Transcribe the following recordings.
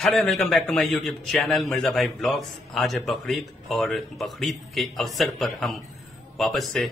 Hello and welcome back to my YouTube channel Mirza Bhai blogs आज है बकरीद और बकरीद के अवसर पर हम वापस से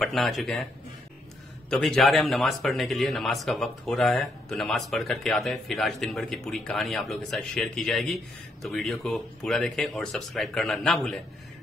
पटना आ चुके हैं। तो अभी जा रहे हैं हम नमाज़ पढ़ने के लिए। नमाज़ का वक्त हो रहा है तो नमाज़ पढ़ करके आते हैं। फिर आज दिन भर की पूरी कहानी आप लोगों के साथ शेयर की जाएगी। तो वीडियो को पूरा देखें और सब्सक्राइब करना ना भूलें।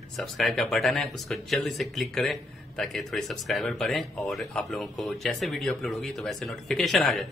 सब्सक्राइब का बटन है, उसको जल्दी से क्लिक करें ताकि थोड़े सब्सक्राइबर बढ़ें और आप लोगों को जैसे वीडियो अपलोड होगी तो वैसे नोटिफिकेशन आ जाए।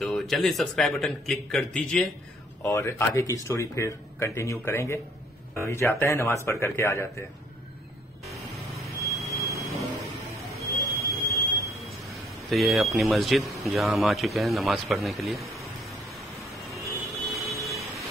तो जल्दी सब्सक्राइब बटन क्लिक कर दीजिए। और आगे की स्टोरी फिर कंटिन्यू करेंगे। अभी जाते हैं नमाज़ पढ़ करके आ जाते हैं। तो ये है अपनी मस्जिद जहाँ हम आ चुके हैं नमाज़ पढ़ने के लिए।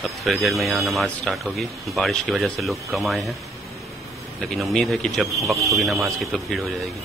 अब थोड़ी देर में यहाँ नमाज़ स्टार्ट होगी। बारिश की वजह से लोग कम आए हैं। लेकिन उम्मीद है कि जब वक्त होगी नमाज़ की तो भीड़ हो जाएगी।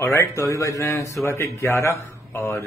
और राइट तो अभी बज रहे हैं सुबह के 11 और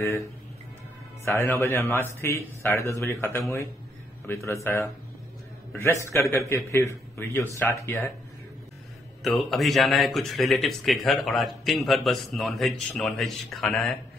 साढ़े नौ बजे नमाज़ थी, साढ़े दस बजे खत्म हुई। अभी थोड़ा सा रेस्ट कर करके फिर वीडियो स्टार्ट किया है। तो अभी जाना है कुछ रिलेटिव्स के घर और आज दिन भर बस नॉनवेज नॉनवेज खाना है।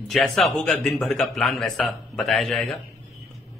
जैसा होगा दिन भर का प्लान वैसा बताया जाएगा।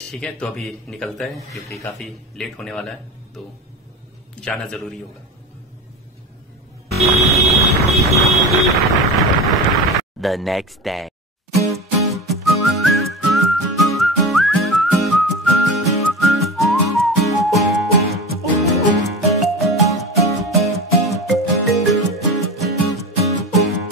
ठीक है तो अभी निकलते हैं, क्योंकि काफ़ी लेट होने वाला है तो जाना ज़रूरी होगा। The next day.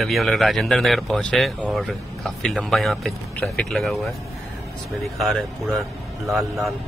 अभी हम लोग राजेंद्र नगर पहुँचे और काफ़ी लंबा यहाँ पे ट्रैफ़िक लगा हुआ है, इसमें दिखा रहा है पूरा लाल लाल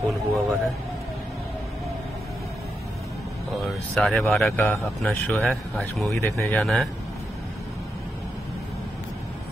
खून हुआ हुआ है और साढ़े बारह का अपना शो है। आज मूवी देखने जाना है।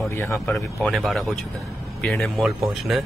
और यहाँ पर अभी पौने बारह हो चुका है। पीएनए मॉल पहुँचना है।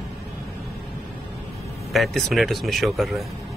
पैंतीस मिनट उसमें शो कर रहे हैं।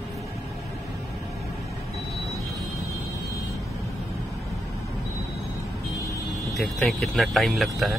देखते हैं कितना टाइम लगता है।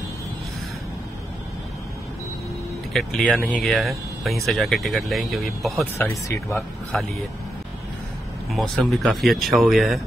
टिकट लिया नहीं गया है। वहीं से जाके टिकट लेंगे, क्योंकि बहुत सारी सीट खाली है। मौसम भी काफ़ी अच्छा हो गया है।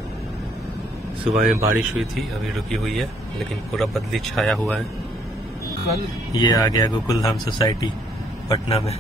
सुबह में बारिश हुई थी अभी रुकी हुई है लेकिन पूरा बदली छाया हुआ है। ये आ गया गोकुल धाम सोसाइटी पटना में।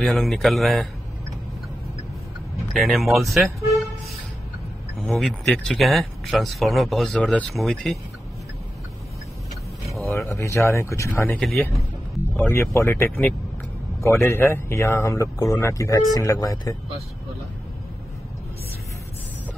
अभी हम लोग निकल रहे हैं प्लेने मॉल से। मूवी देख चुके हैं। ट्रांसफॉर्मर बहुत ज़बरदस्त मूवी थी। और अभी जा रहे हैं कुछ खाने के लिए। और ये पॉलिटेक्निक कॉलेज है। यहाँ हम लोग कोरोना की वैक्सीन लगवाए थे।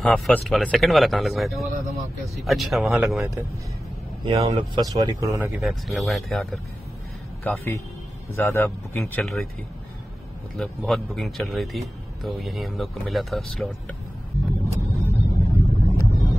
हाँ फ़र्स्ट वाला। सेकंड वाला कहाँ लगवाए थे? अच्छा वहाँ लगवाए थे। यहाँ हम लोग फ़र्स्ट वाली कोरोना की वैक्सीन लगवाए थे आकर के। काफ़ी ज़्यादा बुकिंग चल रही थी। मतलब बहुत बुकिंग चल रही थी तो यही हम लोग को मिला था स्लॉट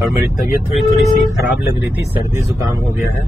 और मेरी तबीयत थोड़ी थोड़ी सी खराब लग रही थी सर्दी जुकाम हो गया है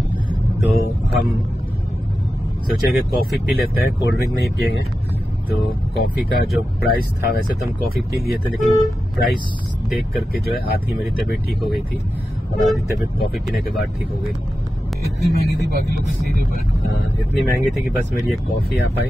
तो हम सोचे कि कॉफ़ी पी लेते हैं कोल्ड ड्रिंक नहीं पियेंगे। तो कॉफ़ी का जो प्राइस था वैसे तो हम कॉफ़ी पी लिए थे लेकिन प्राइस देख करके जो है आधी मेरी तबीयत ठीक हो गई थी और आधी तबीयत कॉफ़ी पीने के बाद ठीक हो गई। इतनी महँगी थी बाकी लोग पर हाँ, इतनी महँगी थी कि बस मेरी एक कॉफ़ी आ पाई।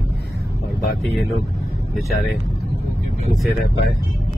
और बाकी ये लोग बेचारे भूखे रह पाए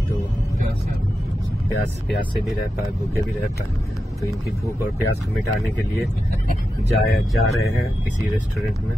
तो प्यास प्यास से भी रह पाए भूखे भी रह पाए। तो इनकी भूख और प्यास को मिटाने के लिए जाया जा रहे हैं किसी रेस्टोरेंट में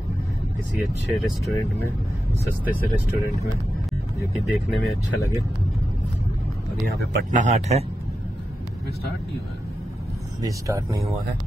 किसी अच्छे रेस्टोरेंट में सस्ते से रेस्टोरेंट में जो कि देखने में अच्छा लगे। और यहाँ पे पटना हाट है। स्टार्ट नहीं हुआ है। अभी स्टार्ट नहीं हुआ है।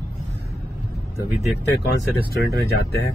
तो अभी देखते हैं कौन से रेस्टोरेंट में जाते हैं।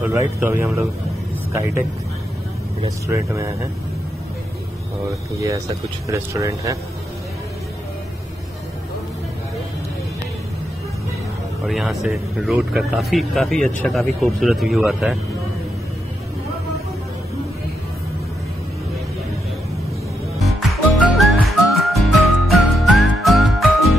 और राइट तो अभी हम लोग स्काईटेक रेस्टोरेंट में हैं। और ये ऐसा कुछ रेस्टोरेंट है। और यहाँ से रोड का काफ़ी काफ़ी अच्छा काफ़ी खूबसूरत व्यू आता है।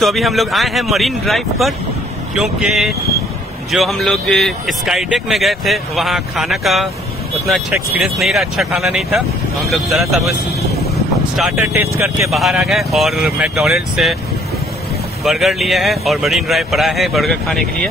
तो अभी हम लोग आए हैं मरीन ड्राइव पर क्योंकि जो हम लोग स्काई डेक में गए थे वहाँ खाना का उतना अच्छा एक्सपीरियंस नहीं रहा अच्छा खाना नहीं था। तो हम लोग जरा सा बस स्टार्टर टेस्ट करके बाहर आ गए और मैकडोनल्ड से बर्गर लिए हैं और मरीन ड्राइव पर आए हैं बर्गर खाने के लिए।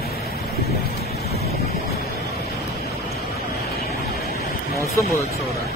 मौसम बहुत अच्छा हो रहा है।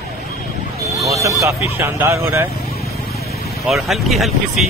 मौसम काफ़ी शानदार हो रहा है और हल्की हल्की सी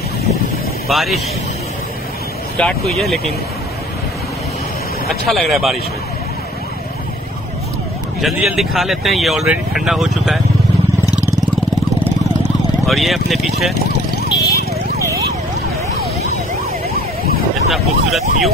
बारिश स्टार्ट हुई है, लेकिन अच्छा लग रहा है बारिश में। जल्दी जल्दी खा लेते हैं, ये ऑलरेडी ठंडा हो चुका है। और ये अपने पीछे। इतना खूबसूरत व्यू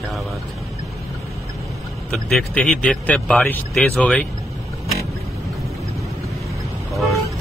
क्या बात। है तो देखते ही देखते बारिश तेज हो गई।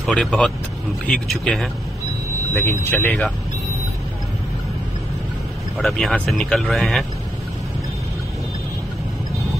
थोड़े बहुत भीग चुके हैं लेकिन चलेगा। और अब यहाँ से निकल रहे हैं।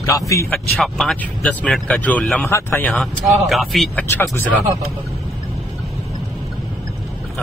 काफ़ी अच्छा पाँच दस मिनट का जो लम्हा था यहाँ काफ़ी अच्छा गुजरा।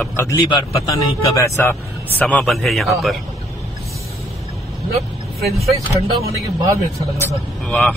अब अगली बार पता नहीं कब ऐसा समा बंधे यहाँ पर। फ्रेंच फ्राइज ठंडा होने के बाद अच्छा लग रहा था। वाह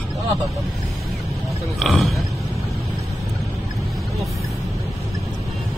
उफ।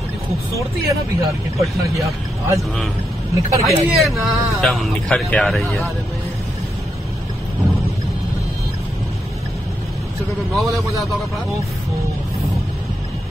ये खूबसूरती है ना बिहार की पटना की आप आज हम्म, निखर के आई है ना। एकदम निखर के आ रही है।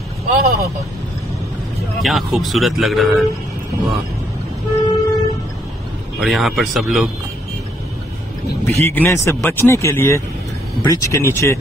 तो क्या खूबसूरत लग रहा है। वाह। और यहाँ पर सब लोग भीगने से बचने के लिए ब्रिज के नीचे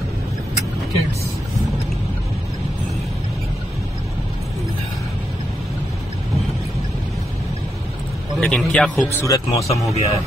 लेकिन क्या खूबसूरत मौसम हो गया है।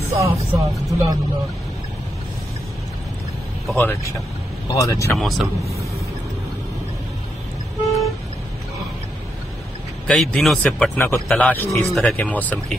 साफ़ साफ़ धुला धुला बहुत अच्छा बहुत अच्छा मौसम। कई दिनों से पटना को तलाश थी इस तरह के मौसम की।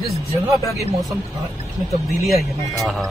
जिस जगह पे आगे मौसम था में तब्दीली आई है ना। आहा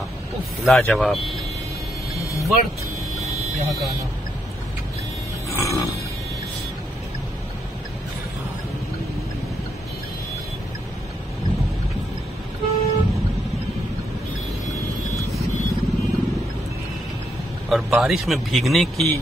लाजवाब। वर्थ यहाँ का आना। और बारिश में भीगने की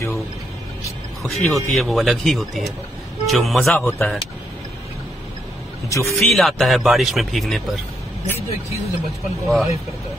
जो खुशी होती है वो अलग ही होती है। जो मज़ा होता है जो फील आता है बारिश में भीगने पर। तो एक चीज़ जो बचपन को करता है।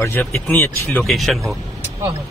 और जब इतनी अच्छी लोकेशन हो आहा।